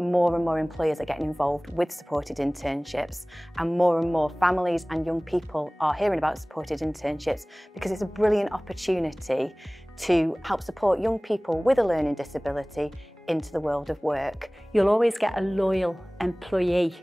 More and more employers are getting involved with supported internships and more and more families and young people are hearing about supported internships because it's a brilliant opportunity to help support young people with a learning disability into the world of work. You'll always get a loyal employee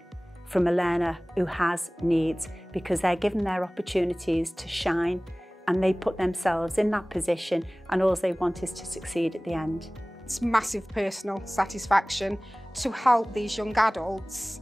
from a learner who has needs because they're given their opportunities to shine and they put themselves in that position and all they want is to succeed at the end. It's massive personal satisfaction to help these young adults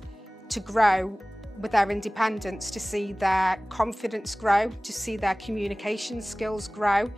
to grow with their independence, to see their confidence grow, to see their communication skills grow,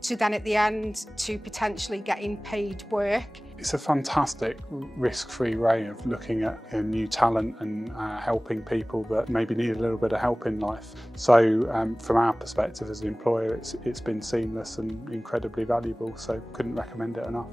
to then at the end to potentially getting paid work. It's a fantastic risk-free way of looking at new talent and uh, helping people that maybe need a little bit of help in life. So um, from our perspective as an employer, it's, it's been seamless and incredibly valuable, so couldn't recommend it enough.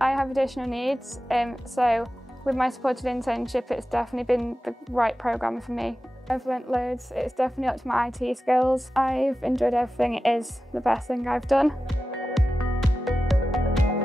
I have additional needs, um, so with my supported internship, it's definitely been the right programme for me. I've learnt loads, it's definitely up to my IT skills. I've enjoyed everything, it is the best thing I've done.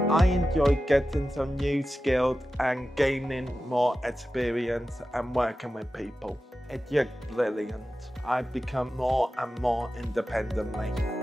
I enjoy getting some new skills and gaining more experience and working with people. It's just brilliant. I've become more and more independently.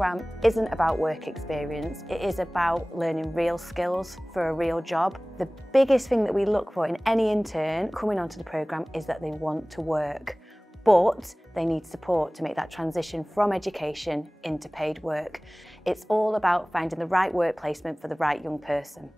Programme isn't about work experience, it is about learning real skills for a real job. The biggest thing that we look for in any intern coming onto the programme is that they want to work, but they need support to make that transition from education into paid work. It's all about finding the right work placement for the right young person.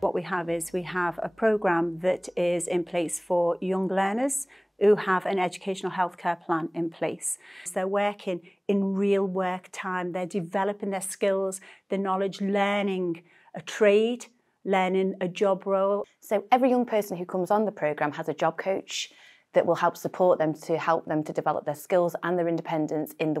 What we have is we have a programme that is in place for young learners who have an educational healthcare plan in place. So they're working in real work time, they're developing their skills, their knowledge, learning a trade, learning a job role. So every young person who comes on the programme has a job coach that will help support them to help them to develop their skills and their independence in the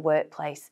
workplace.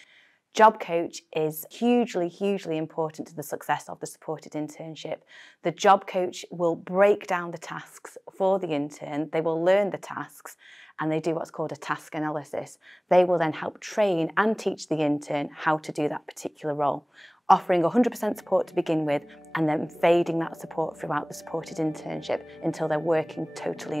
Job coach is hugely, hugely important to the success of the supported internship. The job coach will break down the tasks for the intern, they will learn the tasks, and they do what's called a task analysis. They will then help train and teach the intern how to do that particular role, offering 100% support to begin with, and then fading that support throughout the supported internship until they're working totally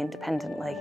independently.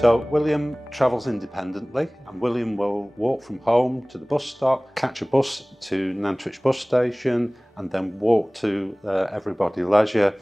So William travels independently and William will walk from home to the bus stop, catch a bus to Nantwich bus station and then walk to uh, Everybody Leisure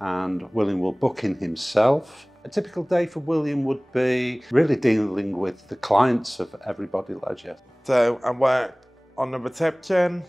and William will book in himself. A typical day for William would be really dealing with the clients of Everybody Leisure. So I work on the reception,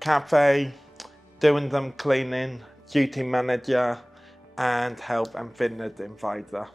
cafe, doing some cleaning, duty manager and health and fitness advisor.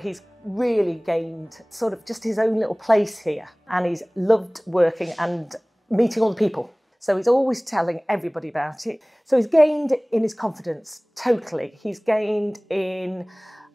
He's really gained sort of just his own little place here and he's loved working and meeting all the people. So he's always telling everybody about it. So he's gained in his confidence totally. He's gained in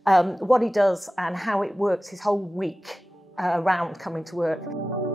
um, what he does and how it works his whole week uh, around coming to work.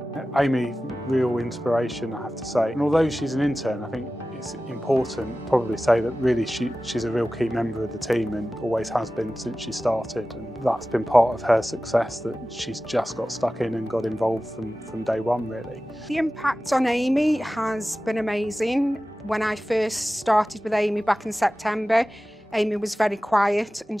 Amy, real inspiration, I have to say. And although she's an intern, I think it's important probably say that really she, she's a real key member of the team and always has been since she started. And that's been part of her success that she's just got stuck in and got involved from, from day one, really. The impact on Amy has been amazing. When I first started with Amy back in September, Amy was very quiet and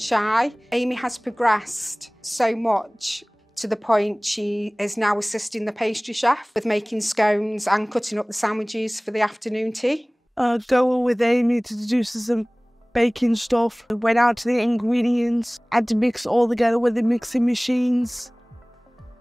shy. Amy has progressed so much to the point she is now assisting the pastry chef with making scones and cutting up the sandwiches for the afternoon tea. Uh, going with Amy to do some baking stuff. Went out to the ingredients, had to mix all together with the mixing machines.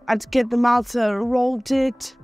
I'd get them out to roll it,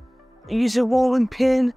use a rolling pin,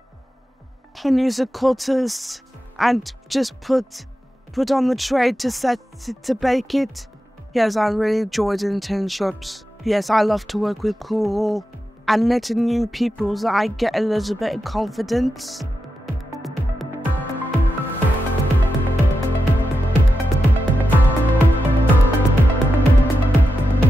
and use a cutters, and just put put on the tray to set to bake it. Yes, I really enjoyed internships. Yes, I love to work with cool and meeting new people so I get a little bit of confidence.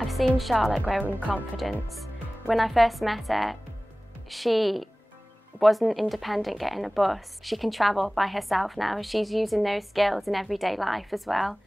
I've seen Charlotte grow in confidence. When I first met her, she wasn't independent getting a bus. She can travel by herself now she's using those skills in everyday life as well.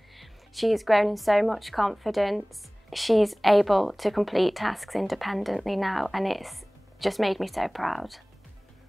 She's grown in so much confidence. She's able to complete tasks independently now and it's just made me so proud.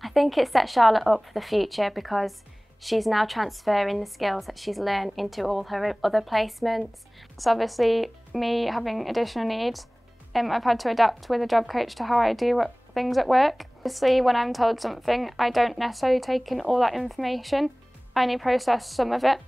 I think it set Charlotte up for the future because she's now transferring the skills that she's learned into all her other placements. So obviously me having additional needs, um, I've had to adapt with a job coach to how I do things at work. Obviously when I'm told something, I don't necessarily take in all that information. I only process some of it.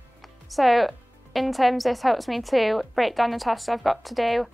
So in terms this helps me to break down the tasks I've got to do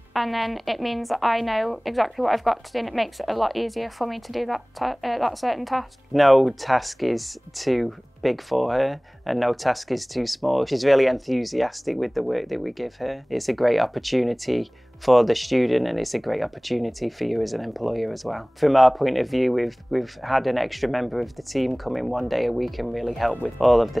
and then it means that I know exactly what I've got to do and it makes it a lot easier for me to do that, uh, that certain task. No task is too big for her and no task is too small. She's really enthusiastic with the work that we give her. It's a great opportunity for the student and it's a great opportunity for you as an employer as well. From our point of view, we've, we've had an extra member of the team come in one day a week and really help with all of the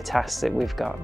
tasks that we've got.